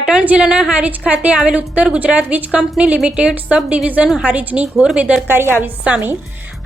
પાટણ જિલ્લાના હારીજ ખાતે આવેલ Uttar Gujarat Vij company limited sub division હારીજની ઘોર બેદરકારી આવી સામે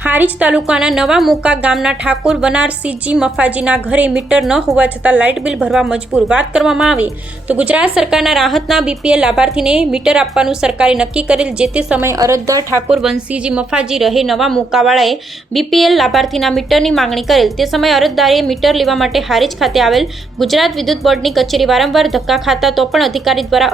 હારીજ તાલુકાના નવા મુકા ગામના ઠાકોર બનારસીજી મફાજીના ઘરે મીટર ન હોવા છતાં લાઇટ બિલ ભરવા મજબૂર વાત કરવામાં આવે. તો ગુજરાત સરકારના રાહતના બીપીએલ લાભાર્થીને મીટર આપવાનું સરકારે નક્કી કરેલ જે તે સમયે અરજદાર ઠાકોર વંશીજી મફાજી રહે નવા મુકાવાળાએ બીપીએલ લાભાર્થીના મીટરની માંગણી કરેલ. તે સમયે અરજદારે મીટર લેવા માટે હારીજ ખાતે આવેલ ગુજરાત વિદ્યુત બોર્ડની કચેરી વારંવાર ધક્કા ખાતા તો પણ અધિકારી દ્વારા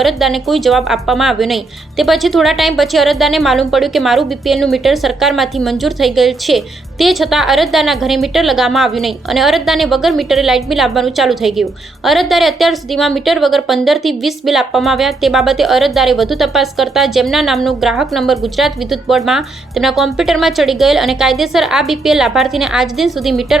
અરજદારને કોઈ જવાબ આપવામાં આવ્યો નહીં. તે પછી થોડા ટાઈમ પછી અરજદારને માલુમ પડ્યું કે મારું બીપીએલનું મીટર સરકારમાંથી મંજૂર થઈ ગયેલ છે. તે છતાં અરજદારના ઘરે મીટર લગાવવામાં આવ્યું નહીં અને અરજદારને વગર મીટરે લાઇટ બિલ આપવાનું ચાલુ થઈ ગયું. અરજદારે અત્યાર સુધીમાં મીટર વગર પંદરથી વીસ બિલ આપવામાં આવ્યા. તે બાબતે અરજદારે વધુ તપાસ કરતા જેમના નામનો ગ્રાહક નંબર ગુજરાત વિદ્યુત બોર્ડમાં તેમના કોમ્પ્યુટરમાં ચડી ગયેલ અને કાયદેસર આ બીપીએલ લાભાર્થીને આજ દિન સુધી મીટર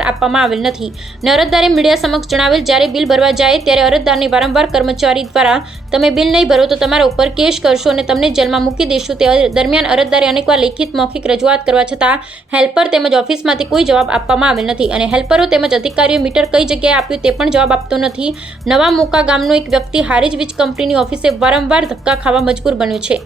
આપવામાં આવેલ નથી. અને અરજદારે મીડિયા સમક્ષ જણાવેલ, જ્યારે બિલ ભરવા જાય ત્યારે અરજદારને વારંવાર કર્મચારી દ્વારા તમે બિલ નહીં ભરો તો તમારા ઉપર કેસ કરશો અને તમને જેલમાં મૂકી દેશું. તે દરમિયાન અરજદારે અનેકવાર લેખિત મૌખિક રજૂઆત કરવા છતાં હેલ્પર તેમજ ઓફિસમાંથી કોઈ જવાબ આપવામાં આવેલ નથી અને હેલ્પરો તેમજ અધિકારીઓ મીટર કઈ જગ્યાએ આપ્યું તે પણ જવાબ આપતો નથી. નવા મોકા ગામનો એક વ્યક્તિ હારીજ વીજ કંપનીની ઓફિસે વારંવાર ધક્કા ખાવા મજબૂર બન્યો છે.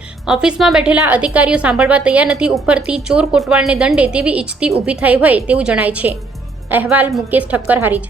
ઓફિસમાં બેઠેલા અધિકારીઓ સાંભળવા તૈયાર નથી. ઉપરથી ચોર કોટવાળને દંડે તેવી ઈચ્છતી ઊભી થઈ હોય તેવું જણાય છે. અહેવાલ મુકેશ ઠક્કર, હારીજ.